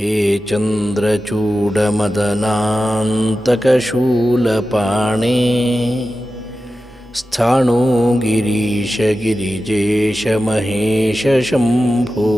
हे चन्द्रचूडमदनान्तकशूलपाणे स्थाणो गिरीशगिरिजेशमहेशशम्भो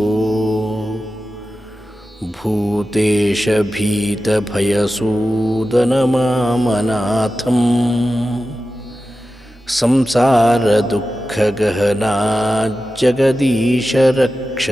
भूतेशभीतभयसूदनमामनाथम् संसारदुःखगहना जगदीशरक्ष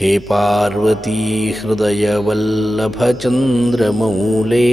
हे पार्वतीहृदयवल्लभचन्द्रमौले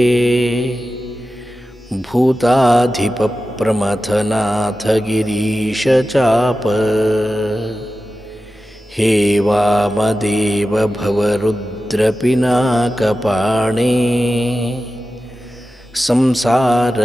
भूताधिपप्रमथनाथ गिरीशचाप हे वामदेव भवरुद्रपिनाकपाणे संसारदुःखगहना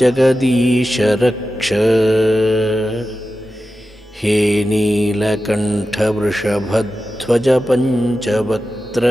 जगदीशरक्ष हे नीलकण्ठवृषभध्वजपञ्चवक्त्र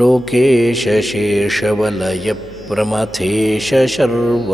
लोकेशशेषवलयप्रमथेशर्व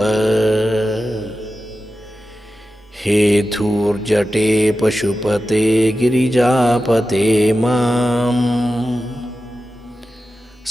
हे धूर्जटे पशुपते गिरिजापते माम्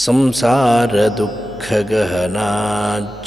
संसारदुःखगहना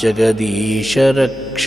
जगदीशरक्ष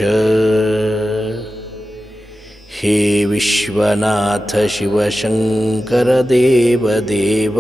हे विश्वनाथ शिवशङ्करदेवदेव।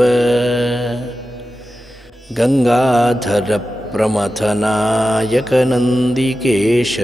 गङ्गाधरप्रमथनायकनन्दिकेश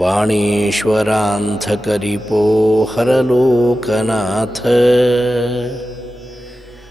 बाणेश्वरान्धकरिपोहरलोकनाथ।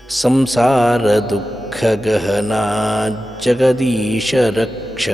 संसारदुःखगहना जगदीशरक्ष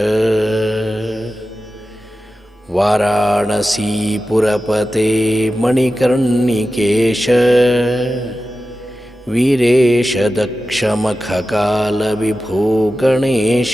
वाराणसीपुरपते मणिकर्णिकेश वीरेशदक्षमखकालविभो गणेश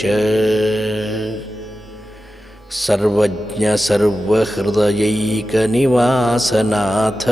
सर्वज्ञसर्वहृदयैकनिवासनाथ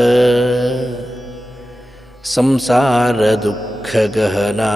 संसारदुःखगहना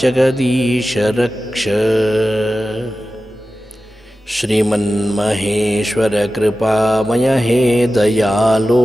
जगदीशरक्ष श्रीमन्महेश्वरकृपामय हे दयालो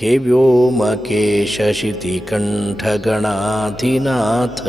हे व्योमकेशशितिकण्ठगणाधिनाथ।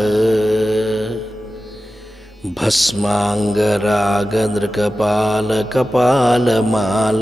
भस्माङ्गरागनृकपालकपालमाल।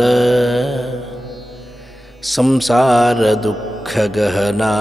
संसारदुःखगहना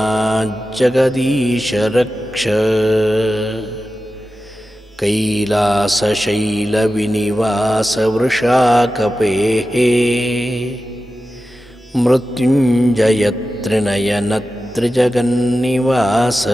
जगदीशरक्ष कैलासशैलविनिवासवृषाकपेः मृत्युञ्जयत्रिनयनत्रिजगन्निवास।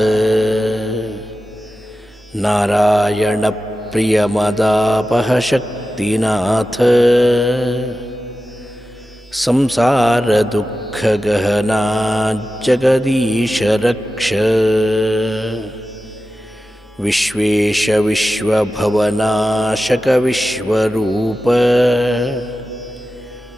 नारायणप्रियमदापहशक्तिनाथ। संसारदुःखगहना जगदीशरक्ष विश्वेशविश्वभवनाशकविश्वरूप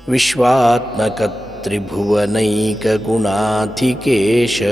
विश्वात्मकत्रिभुवनैकगुणाधिकेश।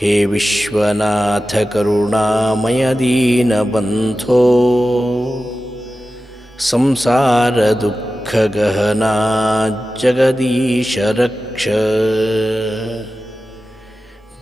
हे विश्वनाथकरुणामयदीनबन्धो। संसारदुःखगहना जगदीशरक्ष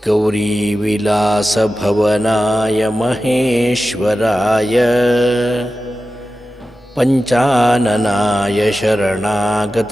गौरीविलासभवनाय महेश्वराय पञ्चाननाय शरणागतकल्पकाय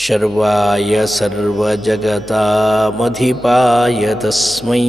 शर्वाय सर्वजगतामधिपाय तस्मै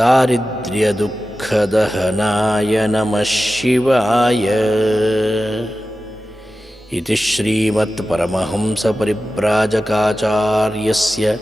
दारिद्र्यदुःखदहनाय नमः शिवाय इति श्रीमत्परमहंसपरिव्राजकाचार्यस्य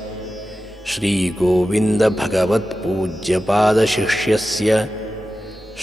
श्रीगोविन्दभगवत्पूज्यपादशिष्यस्य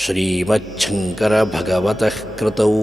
श्रीमच्छङ्करभगवतः कृतौ।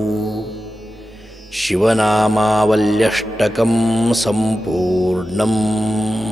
शिवनामावल्यष्टकं सम्पूर्णम्